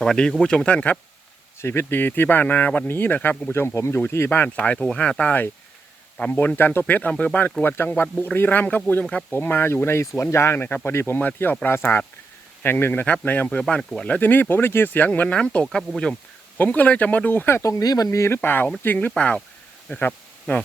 สวัสดีคุณผู้ชมท่านครับ ชีวิตดีที่บ้านนาวันนี้นะครับคุณผู้ชมผมอยู่ที่บ้านสายโทห้าใต้ตำบลจันทเพชรอำเภอบ้านกรวดจังหวัดบุรีรัมย์ครับคุณผู้ชมครับ ผมมาอยู่ในสวนยางนะครับ พอดีผมมาเที่ยวปราสาทแห่งหนึ่งนะครับในอำเภอบ้านกรวด แล้วทีนี้ผมได้ยินเสียงเหมือนน้ำตกครับคุณผู้ชม ผมก็เลยจะมาดูว่าตรงนี้มันมีหรือเปล่ามันจริงหรือเปล่านะครับเนาะ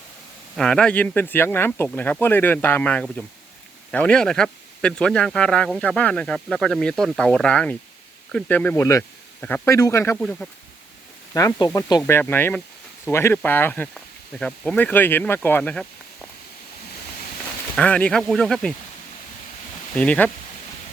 อ่าได้ยินเป็นเสียงน้ำตกนะครับ ก็เลยเดินตามมาครับคุณผู้ชมแถวเนี้ยนะครับเป็นสวนยางพาราของชาวบ้านนะครับ แล้วก็จะมีต้นเต่าร้างนี่ขึ้นเต็มไปหมดเลย นะครับ ไปดูกันครับคุณผู้ชมครับ น้ำตกมันตกแบบไหนมันสวยหรือเปล่านะครับ ผมไม่เคยเห็นมาก่อนนะครับ อ่านี่ครับคุณผู้ชมครับนี่ นี่นี่ครับ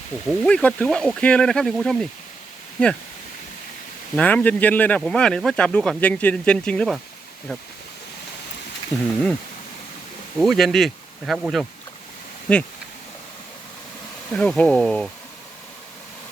โอ้โหก็ถือว่าโอเคเลยนะครับนี่คุณผู้ชมนี่ เนี่ย น้ำเย็นๆเลยนะผมว่าเนี่ยว่าจับดูก่อนเย็นเย็นเย็นจริงหรือเปล่านะครับ อือหือโอ้เย็นดีนะครับคุณผู้ชม นี่โอ้โห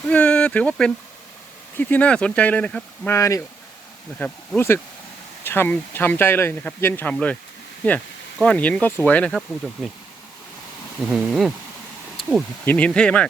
เออถือว่าเป็น ที่ที่น่าสนใจเลยนะครับ มานี่นะครับ รู้สึกช่ำช่ำใจเลยนะครับ เย็นฉ่ำเลย เนี่ย ก้อนหินก็สวยนะครับคุณผู้ชมนี่อือหืออู้หินหินเท่มาก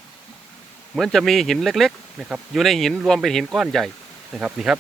เหมือนจะมีหินเล็ก ๆ นะครับ อยู่ในหินรวมเป็นหินก้อนใหญ่นะครับนี่ครับ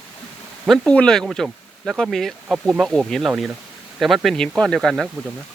เหมือนปูนเลยคุณผู้ชม แล้วก็มีเอาปูนมาโอบหินเหล่านี้เนาะแต่มันเป็นหินก้อนเดียวกันนะคุณผู้ชมนะ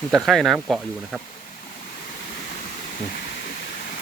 มีตะไคร่น้ำเกาะอยู่นะครับนี่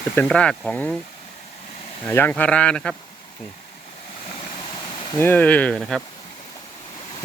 จะเป็นรากของอยางพารานะครับ นี่นะครับ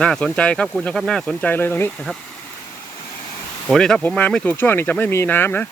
น่าสนใจครับคุณชมครับน่าสนใจเลยตรงนี้นะครับโอ้นี่ถ้าผมมาไม่ถูกช่วงนี่จะไม่มีน้ำนะ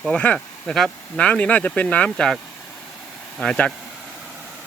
เพราะว่านะครับ น้ำนี่น่าจะเป็นน้ำจากอ่าจาก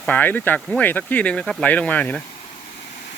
ฝายหรือจากห้วยสักที่หนึ่งนะครับ ไหลลงมาเนี่ยนะ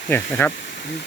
เนี่ยนะครับ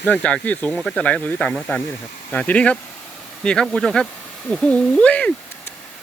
เนื่องจากที่สูงมันก็จะไหลสู่ที่ต่ำเนาะตามนี้นะครับอ่าทีนี้ครับ นี่ครับคุณผู้ชมครับโอ้โห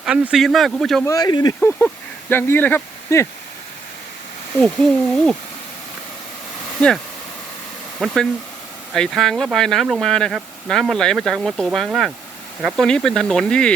อันซีนมากคุณผู้ชมเอ้ยนี่นี่อย่างดีเลยครับ นี่โอ้โห เนี่ยมันเป็นไอทางระบายน้ำลงมานะครับ น้ำมันไหลมาจากมณฑลมาข้างล่างนะครับตรงนี้เป็นถนนที่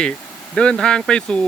เดินทางไปสู่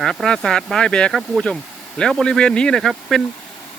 อาปราสาทบายแบกครับคุณผู้ชม แล้วบริเวณนี้นะครับ เป็น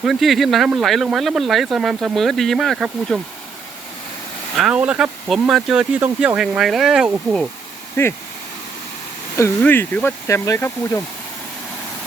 พื้นที่ที่น้ำมันไหลลงมา แล้วมันไหลสม่ำเสมอดีมากครับคุณผู้ชม เอาแล้วครับ ผมมาเจอที่ท่องเที่ยวแห่งใหม่แล้วโอ้โหนี่เอ้ยถือว่าแจ่มเลยครับคุณผู้ชม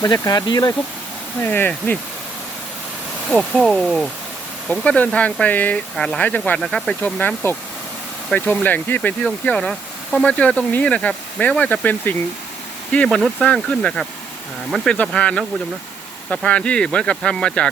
บรรยากาศดีเลยครับแหมนี่ โอ้โห ผมก็เดินทางไปหลายจังหวัดนะครับ ไปชมน้ำตก ไปชมแหล่งที่เป็นที่ท่องเที่ยวเนาะพอมาเจอตรงนี้นะครับ แม้ว่าจะเป็นสิ่งที่มนุษย์สร้างขึ้นนะครับมันเป็นสะพานเนาะคุณผู้ชมนะสะพานที่เหมือนกับทำมาจาก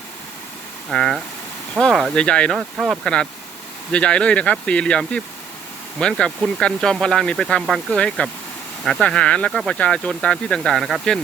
อ่าท่อใหญ่ๆเนาะท่อขนาดใหญ่ๆเลยนะครับ สี่เหลี่ยมที่เหมือนกับคุณกันจอมพลังนี่ไปทำบังเกอร์ให้กับทหารแล้วก็ประชาชนตามที่ต่างๆนะครับ เช่น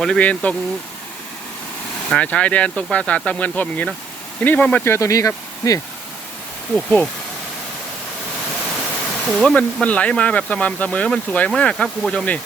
บริเวณตรงาชายแดนตรงปราสาทตะเมือนทมอย่างนี้เนาะ ทีนี้พอมาเจอตัวนี้ครับ นี่ โอ้โหโอ้โหมันมันไหลมาแบบสม่ำเสมอมันสวยมากครับคุณผู้ชมนี่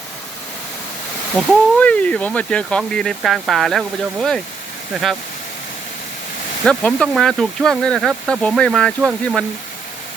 โอ้โหยผมมาเจอของดีในกลางป่าแล้วคุณผู้ชมเอ้ยนะครับ แล้วผมต้องมาถูกช่วงเลยนะครับ ถ้าผมไม่มาช่วงที่มัน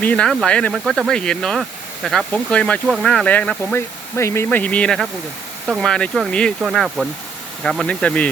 มีน้ำไหลเนี่ยมันก็จะไม่เห็นเนาะนะครับ ผมเคยมาช่วงหน้าแรงนะ ผมไม่ไม่มีไม่มีนะครับคุณผู้ชมต้องมาในช่วงนี้ช่วงหน้าฝนนะครับ มันถึงจะมี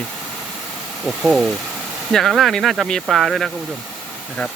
โอ้โห อย่างข้างล่างนี่น่าจะมีปลาด้วยนะคุณผู้ชมนะครับ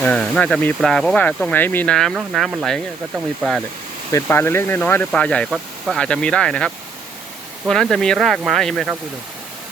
เออน่าจะมีปลาเพราะว่าตรงไหนมีน้ำเนาะน้ำมันไหลเงี้ยก็ต้องมีปลาเลยเป็นปลาเล็กๆน้อยๆหรือปลาใหญ่ก็ก็อาจจะมีได้นะครับตัวนั้นจะมีรากไม้เห็นไหมครับคุณผู้ชม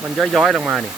มันย้อยๆลงมานี่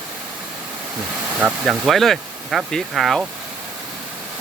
ครับอย่างสวยเลยนะครับ สีขาว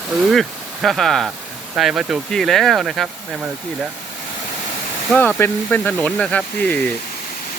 เออได้มาถูกที่แล้วนะครับได้มาถูกที่แล้ว ก็เป็นเป็นถนนนะครับที่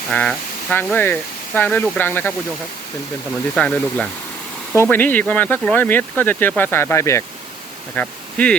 อ่าทางด้วย สร้างด้วยลูกรังนะครับคุณผู้ชมครับ เป็นเป็นถนนที่สร้างด้วยลูกรัง ตรงไปนี้อีกประมาณสักร้อยเมตร ก็จะเจอปราสาทบายแบกนะครับ ที่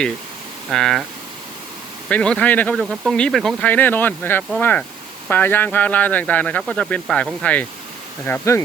อ่าเป็นของไทยนะครับคุณผู้ชมครับ ตรงนี้เป็นของไทยแน่นอนนะครับ เพราะว่าป่ายางพาราต่างๆนะครับ ก็จะเป็นป่าของไทยนะครับ ซึ่ง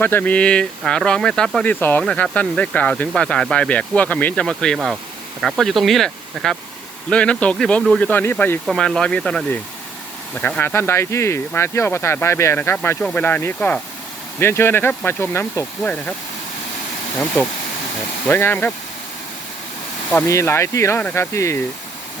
ก็จะมีอ่ารองแม่ทัพภาคที่สองนะครับท่านได้กล่าวถึงปราสาทบายแบกกลัวเขมรจะมาเคลมเอานะครับก็อยู่ตรงนี้แหละนะครับ เลยน้ำตกที่ผมดูอยู่ตอนนี้ไปอีกประมาณร้อยเมตรเท่านั้นเอง นะครับอ่าท่านใดที่มาเที่ยวปราสาทบายแบกนะครับ มาช่วงเวลานี้ก็เรียนเชิญนะครับ มาชมน้ำตกด้วยนะครับ น้ำตกสวยงามครับ ก็มีหลายที่เนาะนะครับที่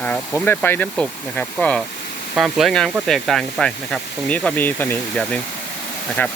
อ่าผมได้ไปน้ำตกนะครับ ก็ความสวยงามก็แตกต่างกันไปนะครับ ตรงนี้ก็มีเสน่ห์อีกแบบหนึ่งนะครับ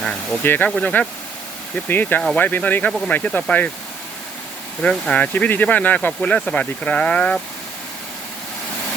อ่าโอเคครับคุณผู้ชมครับคลิปนี้จะเอาไว้เพียงเท่านี้ครับพบกันใหม่คลิปต่อไป เรื่องอ่าชีวิตดีที่บ้านนาขอบคุณและสวัสดีครับ